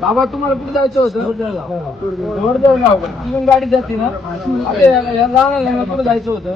बाबा तुम्हाला कुठे जायचं होतं? वर्धळगाव तिथून गाडी जाते ना? आता या- लहान लहान कुठे जायचं होतं?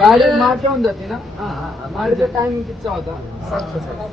गाडी माठवून जाते ना? गाडीचा टाइमिंग कितीचा होता?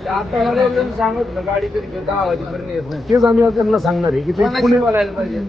आता मला सांगत होतं गाडी कधी दहा वाजेपर्यंत येत नाही. तेच आम्ही आज त्यांना सांगणार आहे की ते कोणाशी पुणे बोलायला पाहिजे?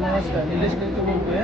नमस्कार. निलेश बोलतोय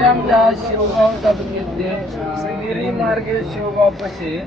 आमच्या शिवगाव तालुक्यातले मार्गे शिवगाव पाशी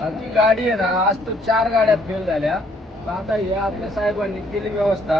ती गाडी आहे ना आज तो चार गाड्या फेल झाल्या. तर आता हे आपल्या साहेबांनी केली व्यवस्था.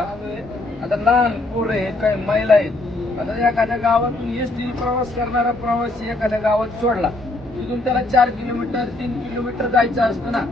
आता लहान पोरं आहेत काही महिला आहेत. आता एखाद्या गावातून एस टी प्रवास करणारा प्रवासी एखाद्या गावात सोडला. तिथून त्याला चार किलोमीटर तीन किलोमीटर जायचं असतं ना.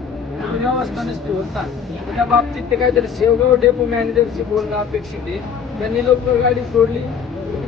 व्यवस्था नसते होत ना. त्या बाबतीत ते काहीतरी शेवगाव डेपो मॅनेजरशी बोलणं अपेक्षित आहे. त्यांनी लवकर गाडी सोडली.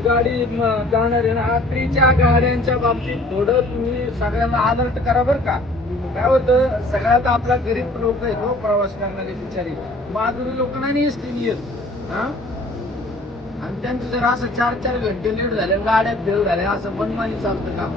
गाडी जाणार आहे ना. रात्रीच्या गाड्यांच्या बाबतीत थोडं तुम्ही सगळ्यांना अलर्ट करा बरं का. काय होतं सगळ्यात आपला गरीब लोक आहेत हो प्रवास करणारे बिचारी. माधुरी लोक नाही टी येत. हा? आणि त्यांचं जर असं चार चार घंटे लेट झाले गाड्या फेल झाल्या असं मनमानी चालतं का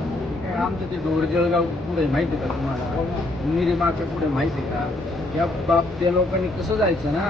आमचं ते ढोर जळगाव पुढे माहिती का तुम्हाला? मिरी मागे पुढे माहिती का? या बाप त्या लोकांनी कसं जायचं ना?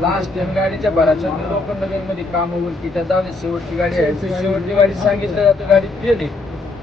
लास्ट टाइम गाडीच्या भराच्या लोकनगरमध्ये काम की त्या जाऊ शेवटची गाडी आहे. शेवटची गाडी सांगितलं जातं गाडी फेल आहे.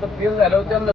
तर फेल झाल्यावर त्यांना